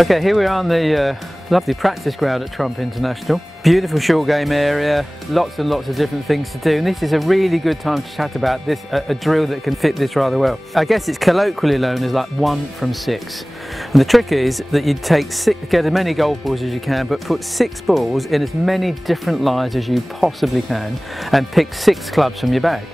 Okay, here we are on the uh, lovely practice ground at Trump International. Beautiful short game area, lots and lots of different things to do, and this is a really good time to chat about this, a, a drill that can fit this rather well. I guess it's colloquially known as like one from six. And the trick is that you take six, get as many golf balls as you can, but put six balls in as many different lines as you possibly can, and pick six clubs from your bag.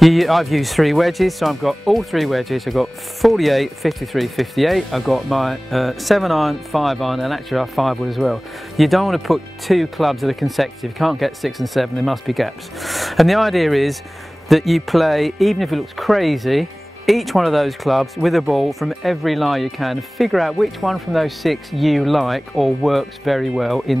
I've used three wedges, so I've got all three wedges. I've got 48, 53, 58. I've got my uh, 7 iron, 5 iron, and actually I 5 wood as well. You don't want to put two clubs that are consecutive. You can't get 6 and 7, there must be gaps. And the idea is that you play, even if it looks crazy, each one of those clubs with a ball from every lie you can, figure out which one from those six you like or works very well in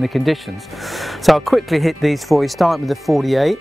the conditions. So I'll quickly hit these for you, starting with the 48.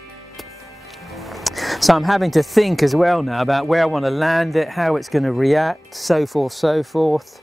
So I'm having to think as well now about where I want to land it, how it's going to react, so forth, so forth.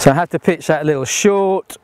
So I have to pitch that a little short.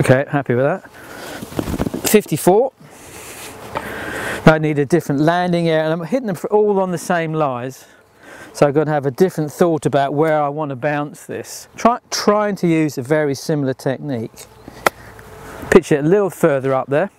Okay, happy with that. 54. I need a different landing area and I'm hitting them all on the same lies. So I've got to have a different thought about where I want to bounce this. Try, trying to use a very similar technique. Pitch it a little further up there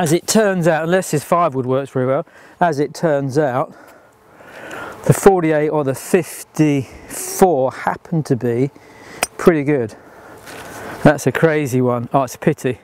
as it turns out, unless this 5 wood works very well, as it turns out, the 48 or the 54 happen to be pretty good. That's a crazy one. Oh, it's a pity.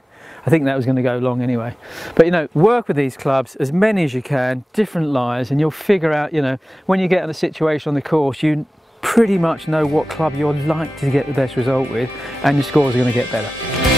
I think that was going to go long anyway. But you know, work with these clubs, as many as you can, different lies, and you'll figure out, you know, when you get in a situation on the course, you pretty much know what club you're like to get the best result with, and your scores are going to get better.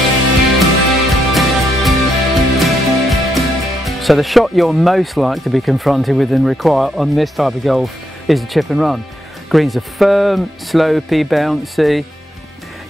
So the shot you're most likely to be confronted with and require on this type of golf is the chip and run. Greens are firm, slopey, bouncy.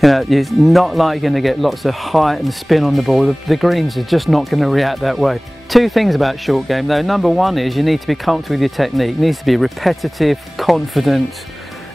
You know, it's not like you're going to get lots of height and spin on the ball. The, the greens are just not going to react that way. Two things about short game though. Number one is you need to be comfortable with your technique. It needs to be repetitive, confident,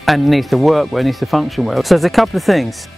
and needs to work well, it needs to function well. So there's a couple of things.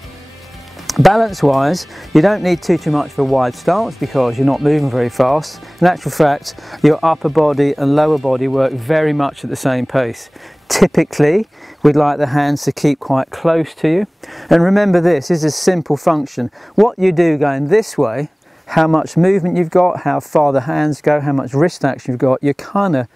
Balance wise, you don't need too too much for a wide stance because you're not moving very fast. In actual fact, your upper body and lower body work very much at the same pace. Typically, we'd like the hands to keep quite close to you. And remember this, this is a simple function. What you do going this way, how much movement you've got, how far the hands go, how much wrist action you've got, you're kind of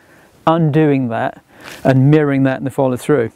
undoing that and mirroring that in the follow through.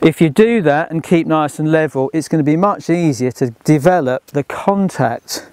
If you do that and keep nice and level, it's going to be much easier to develop the contact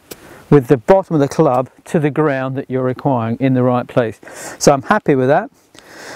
with the bottom of the club to the ground that you're requiring in the right place. So I'm happy with that.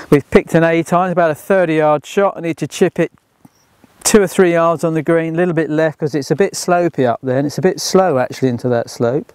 We've picked an 8 iron, about a 30 yard shot. I need to chip it two or three yards on the green, a little bit left because it's a bit slopey up there and it's a bit slow actually into that slope.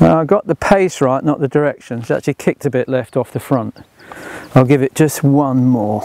I got the pace right, not the direction. It's actually kicked a bit left off the front. I'll give it just one more.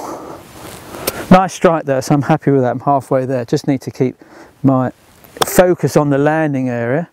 Nice strike there, so I'm happy with that. I'm halfway there. Just need to keep my focus on the landing area.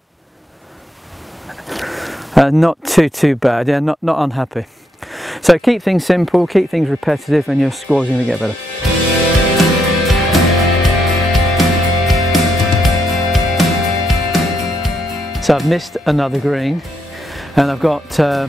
Uh, not too, too bad. Yeah, not, not unhappy. So keep things simple, keep things repetitive, and your score's are going to get better. So I've missed another green and I've got uh,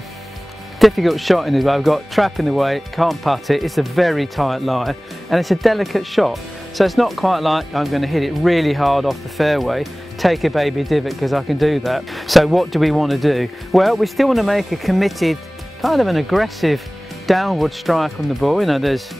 difficult shot in this way. I've got trap in the way, can't putt it. It's a very tight lie and it's a delicate shot. So it's not quite like I'm going to hit it really hard off the fairway, take a baby divot because I can do that. So what do we want to do? Well, we still want to make a committed, kind of an aggressive downward strike on the ball. You know, there's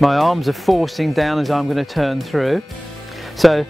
my arms are forcing down as I'm going to turn through. So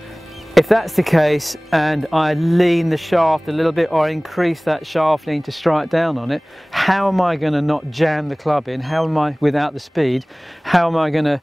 if that's the case and I lean the shaft a little bit or increase that shaft lean to strike down on it, how am I going to not jam the club in? How am I, without the speed, how am I going to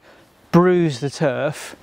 bruise the turf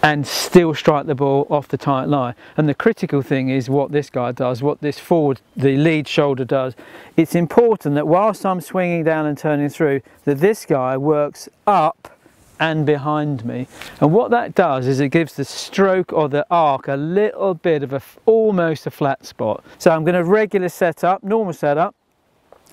and still strike the ball off the tight line? And the critical thing is what this guy does, what this forward, the lead shoulder does. It's important that whilst I'm swinging down and turning through, that this guy works up and behind me. And what that does is it gives the stroke or the arc a little bit of a almost a flat spot. So I'm going to regular setup normal setup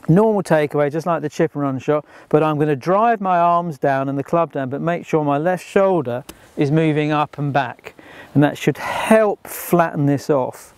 normal takeaway just like the chip and run shot but I'm going to drive my arms down and the club down but make sure my left shoulder is moving up and back. And that should help flatten this off.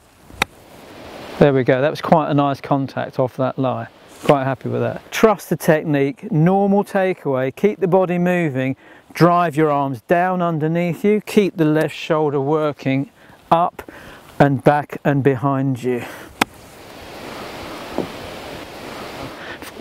There we go. That was quite a nice contact off that lie quite happy with that trust the technique normal takeaway keep the body moving drive your arms down underneath you, keep the left shoulder working up and back and behind you.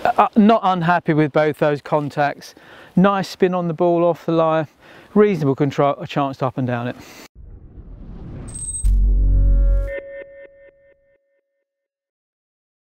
Uh, not unhappy with both those contacts. Nice spin on the ball off the line, reasonable control, a chance to up and down it.